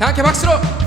다 함께 박수로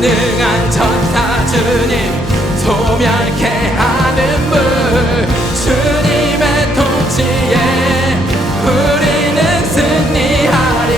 전능한 전사 주님 소멸케 하는 분 주님의 통치에 우리는 승리하리.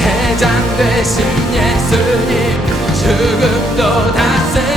해장되신 예수님 죽음도 다스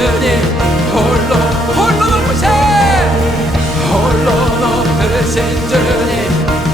주님 홀로 홀로 높으신 홀로 높으신 주님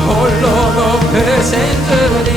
홀로 높으신 주님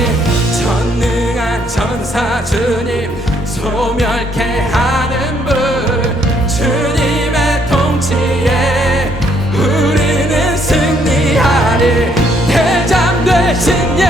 전능한 천사 주님 소멸케 하는 분 주님의 통치에 우리는 승리하리 대장 되신 예